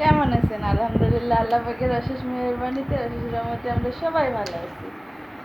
কেমন আছেন? আলহামদুলিল্লাহ আল্লাহ পাকের অশেষ মেহরবানিতে অশেষ রহমতে আমরা সবাই ভালো আছি।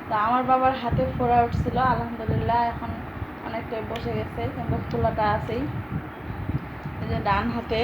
তো আমার বাবার হাতে ফোড়া উঠছিল আলহামদুলিল্লাহ এখন অনেকটা বসে গেছে কিন্তু ফোলাটা আছেই। এই যে ডান হাতে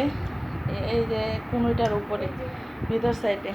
এই যে কুনুইটার উপরে ভিতর সাইডে।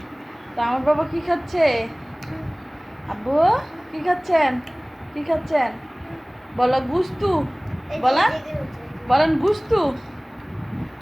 তো আমার বাবা কি খাচ্ছে? আব্বু কি খাচ্ছেন? কি খাচ্ছেন? বলো গুস্তু। বলেন। বলেন গুস্তু।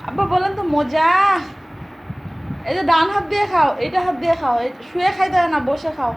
আব্বা বলেন তো মজা। এই যে ডান হাত দিয়ে খাও, এইটা হাত দিয়ে খাও শুয়ে খাইতে হয় না, বসে খাও।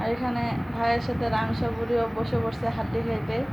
আর এখানে ভাইয়ের সাথে রামসা বুড়িও বসে বসে হাড্ডি খাইতে।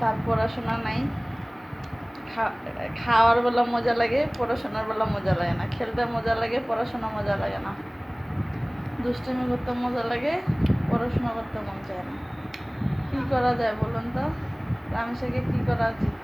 তার পড়াশোনা নাই। খাওয়ার বেলা মজা লাগে, পড়াশোনার বেলা মজা লাগে না। খেলতে মজা লাগে, পড়াশোনা মজা লাগে না। দুষ্টুমি করতে মজা লাগে, পড়াশোনা করতে মন চায় না। কী করা যায় বলুন তো? রামেশাকে কী করা উচিত?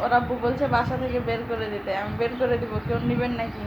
ওর আব্বু বলছে বাসা থেকে বের করে দিতে। আমি বের করে দিব কেউ নিবেন নাকি?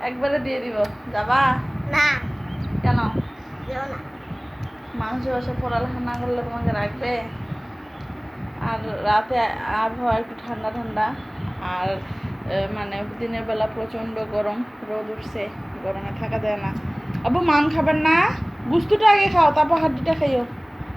একবারে দিয়ে দিব। যাবা? না। কেন? যেও না। মানুষ বাসা পড়ালেখা না করলে তোমাকে রাখবে? আর রাতে আবহাওয়া একটু ঠান্ডা ঠান্ডা। আর মানে দিনের বেলা প্রচণ্ড গরম রোদ উঠছে গরমে থাকা যায় না। আবু মান খাবেন না? গুস্তুটা আগে খাও তারপর হাড্ডিটা খাইও।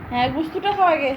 হ্যাঁ গুস্তুটা খাও আগে।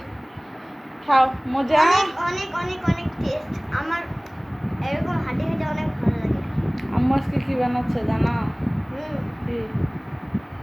খাও মজা? অনেক অনেক অনেক অনেক টেস্ট আমার এরকম হাঁটি খেতে অনেক ভালো লাগে। আম্মু আজকে কি বানাচ্ছে জানা? হুম। কি?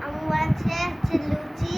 আমি বানাচ্ছে হচ্ছে লুচি।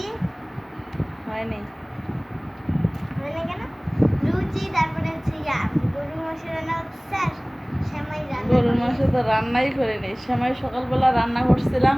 হয়নি। হয় না কেন? লুচি তারপরে হচ্ছে ইয়া গরু মাংস রান্না হচ্ছে আর সেমাই রান্না গরুর। মাংস তো রান্নাই করিনি। সেমাই সকালবেলা রান্না করছিলাম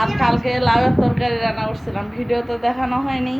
আর কালকে লাউয়ের তরকারি রান্না করছিলাম। ভিডিও তো দেখানো হয়নি।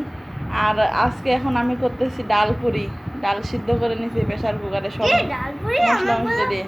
আর আজকে এখন আমি করতেছি ডাল পুরি। ডাল সিদ্ধ করে নিছি প্রেশার কুকারে সব ডাল পুরি মশলা মশলা দিয়ে।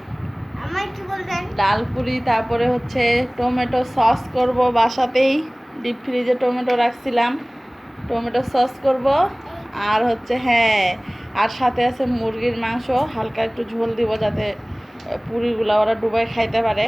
আমায় কি বলবেন? ডাল পুরি তারপরে হচ্ছে টমেটো সস করব বাসাতেই। ডিপ ফ্রিজে টমেটো রাখছিলাম। টমেটো সস করব। আর হচ্ছে হ্যাঁ আর সাথে আছে মুরগির মাংস। হালকা একটু ঝোল দিব যাতে পুরিগুলো ওরা ডুবাই খাইতে পারে।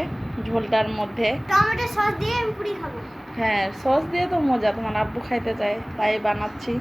ঝোলটার মধ্যে। টমেটো সস দিয়ে আমি পুরি খাব। হ্যাঁ সস দিয়ে তো মজা তোমার আব্বু খাইতে চায় তাই বানাচ্ছি।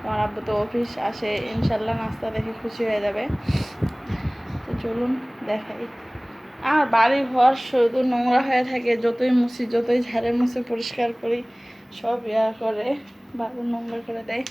তোমার আব্বু তো অফিস আসে ইনশাল্লাহ নাস্তা দেখে খুশি হয়ে যাবে। তো চলুন দেখাই। আর বাড়ি ঘর শুধু নোংরা হয়ে থাকে যতই মুছি যতই ঝাড়ে মুছে পরিষ্কার করি সব ইয়া করে বাবু নোংরা করে দেয়।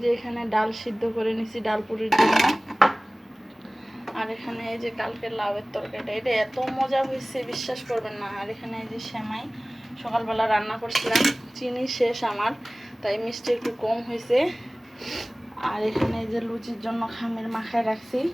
যে এখানে ডাল সিদ্ধ করে নিছি ডাল পুরির জন্য। আর এখানে এই যে কালকে লাউয়ের তরকারিটা, এটা এত মজা হয়েছে, বিশ্বাস করবেন না। আর এখানে এই যে সেমাই, সকালবেলা রান্না করছিলাম, চিনি শেষ আমার, তাই মিষ্টি একটু কম হয়েছে। আর এখানে এই যে লুচির জন্য খামের মাখায় রাখছি,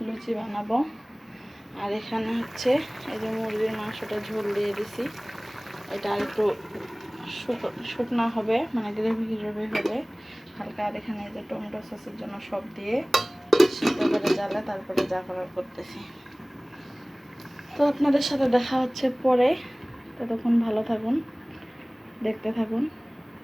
লুচি বানাবো। আর এখানে হচ্ছে এই যে মুরগির মাংসটা ঝোল দিয়ে দিছি। এটা আর একটু শুক- শুকনা হবে মানে গ্রেভি গ্রেভি হবে। হালকা আর এখানে এই যে টমেটো সসের জন্য সব দিয়ে। সিদ্ধ করে জ্বালে, তারপরে যা করার করতেছি। তো আপনাদের সাথে দেখা হচ্ছে পরে। ততক্ষণ ভালো থাকুন, দেখতে থাকুন।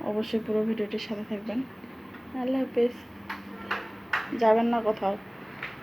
অবশ্যই পুরো ভিডিওটির সাথে থাকবেন। আল্লাহ হাফিজ। যাবেন না কোথাও।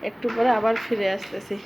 একটু পরে আবার ফিরে আসতেছি।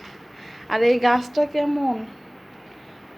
আর এই গাছটা কেমন?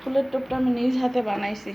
ফুলের টোপটা আমি নিজ হাতে বানাইছি।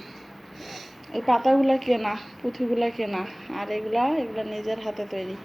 এই পাতাগুলা কেনা, পুঁথিগুলো কেনা। আর এগুলা এগুলা নিজের হাতে তৈরি।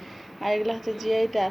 আর এগুলা হচ্ছে জিআইটার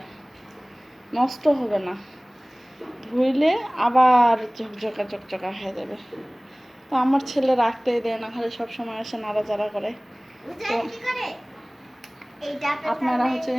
নষ্ট হবে না। ধুইলে আবার ঝকঝকা চকচকা হয়ে যাবে। তো আমার ছেলে রাখতেই দেয় না, খালি সবসময় এসে নাড়াচাড়া করে। এইটা আপনারা হচ্ছে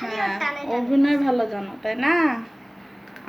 হ্যাঁ। অভিনয় ভালো জানো, তাই না?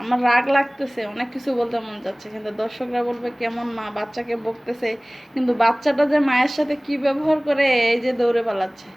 আমার রাগ লাগতেছে, অনেক কিছু বলতে মন যাচ্ছে, কিন্তু দর্শকরা বলবে কেমন মা, বাচ্চাকে বকতেছে, কিন্তু বাচ্চাটা যে মায়ের সাথে কি ব্যবহার করে, এই যে দৌড়ে পালাচ্ছে।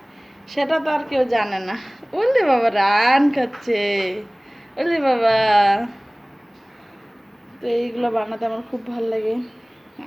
সেটা তো আর কেউ জানে না। বললি বাবা রান খাচ্ছে। বললি বাবা। তো এইগুলো বানাতে আমার খুব ভালো লাগে।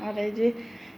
আর এই যে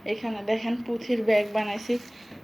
এখানে দেখেন পুঁথির ব্যাগ বানাইছি।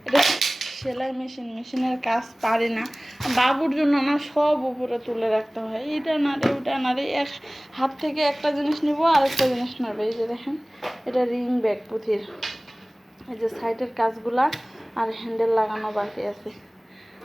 এটা সেলাই মেশিন, মেশিনের কাজ পারে না। বাবুর জন্য না সব উপরে তুলে রাখতে হয়। এইটা না রে, ওটা না রে। এক হাত থেকে একটা জিনিস নিব আর একটা জিনিস নেবে। এই যে দেখেন, এটা রিং ব্যাগ পুঁথির। এই যে সাইডের কাজগুলা আর হ্যান্ডেল লাগানো বাকি আছে।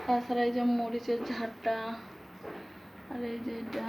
তাছাড়া এই যে মরিচের ঝাড়টা, আর এই যে এটা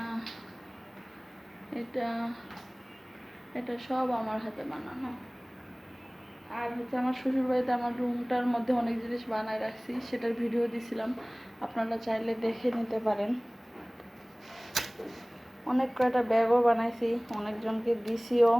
এটা এটা সব আমার হাতে বানানো। আর হচ্ছে আমার শ্বশুর বাড়িতে আমার রুমটার মধ্যে অনেক জিনিস বানায় রাখছি, সেটার ভিডিও দিছিলাম। আপনারা চাইলে দেখে নিতে পারেন। অনেক কয়টা ব্যাগও বানাইছি, অনেকজনকে দিছিও।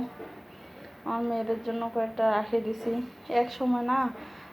আমার মেয়েদের জন্য কয়েকটা রাখে দিছি। এক সময় না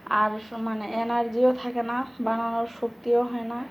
আর মানে এনার্জিও থাকে না, বানানোর শক্তিও হয় না,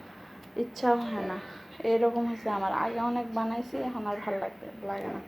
ইচ্ছাও হয় না। এরকম হয়েছে আমার। আগে অনেক বানাইছি, এখন আর ভালো লাগতে লাগে না।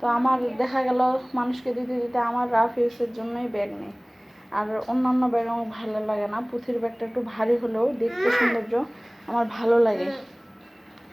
তো আমার দেখা গেল, মানুষকে দিতে দিতে আমার রাফ ইউসের জন্যই ব্যাগ নেই। আর অন্যান্য ব্যাগ আমার ভালো লাগে না। পুঁথির ব্যাগটা একটু ভারী হলেও দেখতে সৌন্দর্য আমার ভালো লাগে।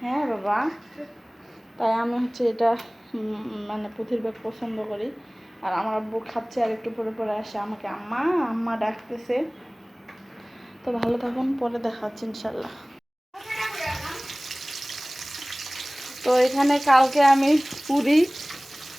হ্যাঁ বাবা। তাই আমি হচ্ছে এটা মানে পুঁথির ব্যাগ পছন্দ করি। আর আমার আব্বু খাচ্ছে আর একটু পরে পরে আসে আমাকে, আম্মা আম্মা ডাকতেছে। তো ভালো থাকুন, পরে দেখা হচ্ছে ইনশাল্লাহ। তো এখানে কালকে আমি পুরি,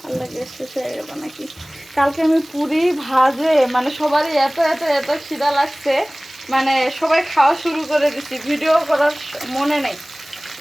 আল্লাহ গ্যাস শেষ হয়ে নাকি? কালকে আমি পুরি ভাজে মানে সবারই এত এত এত খিদা লাগছে মানে সবাই খাওয়া শুরু করে দিছি, ভিডিও করার মনে নেই।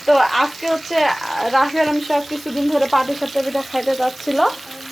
তো আজকে হচ্ছে রাফি আর আমি সব কিছুদিন ধরে পাটি সাপটা পিঠা খাইতে চাচ্ছিল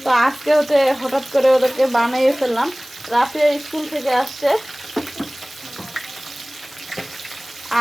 তো আজকে হচ্ছে হঠাৎ করে ওদেরকে বানিয়ে ফেললাম। রাফিয়া স্কুল থেকে আসছে।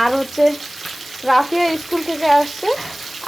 আর হচ্ছে রাফিয়া স্কুল থেকে আসছে।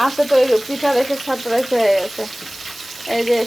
আসে তো এই পিঠা রেখে সারপ্রাইজ হয়ে গেছে। এই যে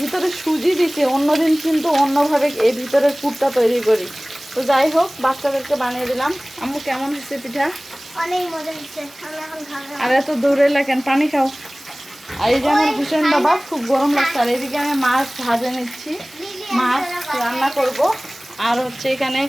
ভিতরে সুজি দিছি অন্যদিন কিন্তু অন্যভাবে এই ভিতরে কুটটা তৈরি করি। তো যাই হোক বাচ্চাদেরকে বানিয়ে দিলাম। আম্মু কেমন হচ্ছে পিঠা? অনেক মজা হচ্ছে আর এত দৌড়ে লাগেন পানি খাও। আর এই যে আমার ভীষণ বাবা, খুব গরম লাগছে। আর এদিকে আমি মাছ ভাজে নিচ্ছি। মাছ রান্না করব। আর হচ্ছে এখানে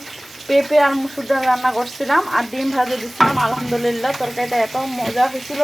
পেঁপে আর মুসুর ডাল রান্না করছিলাম আর ডিম ভাজে দিচ্ছিলাম আলহামদুলিল্লাহ। তরকারিটা এত মজা হয়েছিল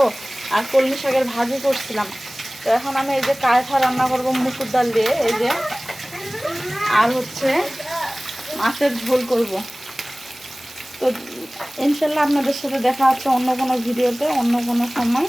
আর কলমি শাকের ভাজি করছিলাম। তো এখন আমি এই যে কায়থা রান্না করব মুসুর ডাল দিয়ে, এই যে। আর হচ্ছে মাছের ঝোল করব। তো ইনশাল্লাহ আপনাদের সাথে দেখা হচ্ছে অন্য কোনো ভিডিওতে, অন্য কোনো সময়।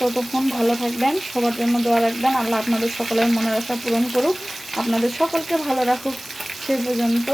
ততক্ষণ ভালো থাকবেন, সবার জন্য দোয়া রাখবেন। আল্লাহ আপনাদের সকলের মনের আশা পূরণ করুক। আপনাদের সকলকে ভালো রাখুক। সেই পর্যন্ত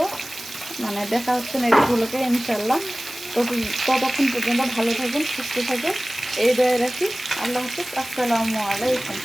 মানে দেখা হচ্ছে নেক্সটগুলোকে ইনশাল্লাহ ততক্ষণ পর্যন্ত ভালো থাকুন সুস্থ থাকুন এই দয়া রাখি। আল্লাহ হাফিজ। আসসালামু আলাইকুম।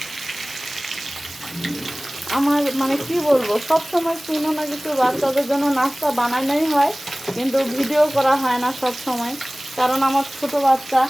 আমার মানে কি বলব সব সময় কোনো না কিছু, বাচ্চাদের জন্য নাস্তা বানানোই হয়, কিন্তু ভিডিও করা হয় না সব সময় কারণ আমার ছোট বাচ্চা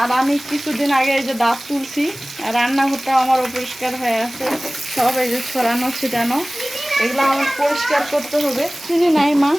আর আমি কিছুদিন আগে এই যে দাঁত তুলছি রান্নাঘরটাও আমার অপরিষ্কার হয়ে আছে। সব এই যে ছড়ানো, ছিটানো, এগুলো আমার পরিষ্কার করতে হবে। চিনি নাই মা।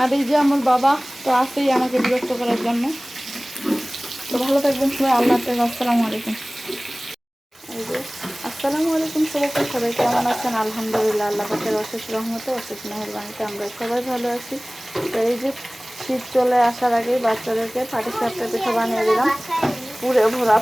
আর এই যে আমার বাবা তো আসেই আমাকে বিরক্ত করার জন্য। তো ভালো থাকবেন সবাই। আল্লাহ হাফেজ। আসসালামু আলাইকুম। এই যে, আসসালামু আলাইকুম সবাইকে। সবাই কেমন আছেন? আলহামদুলিল্লাহ, আল্লাহ পাকের অশেষ রহমতে, অশেষ মেহরবানিতে আমরা সবাই ভালো আছি। তো এই যে শীত চলে আসার আগেই বাচ্চাদেরকে পাটি সাপটা পিঠা বানিয়ে দিলাম। পুরে ভরা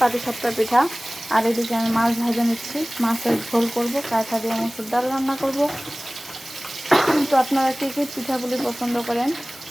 পাটি সাপটা পিঠা। আর এদিকে আমি মাছ ভাজা নিচ্ছি। মাছের ঝোল করব, কাঁথা দিয়ে মসুর ডাল রান্না করব। তো আপনারা কে কে পিঠাগুলি পছন্দ করেন,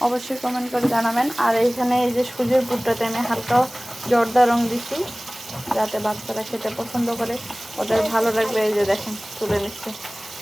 অবশ্যই কমেন্ট করে জানাবেন। আর এইখানে এই যে সুজির পুরটাতে আমি হালকা জর্দা রং দিচ্ছি, যাতে বাচ্চারা খেতে পছন্দ করে। ওদের ভালো লাগবে এই যে দেখেন, তুলে নিচ্ছে।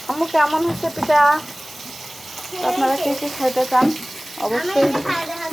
আম্মু, কেমন হচ্ছে পিঠা? আপনারা কে কে খাইতে চান? অবশ্যই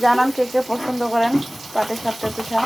জানান কে কে পছন্দ করেন পাটের সাপটা পিঠা।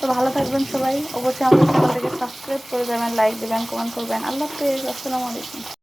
তো ভালো থাকবেন সবাই। অবশ্যই আমাদের চ্যানেলটিকে সাবস্ক্রাইব করে দেবেন লাইক দেবেন কমেন্ট করবেন। আল্লাহ হাফেজ, আসসালামু আলাইকুম।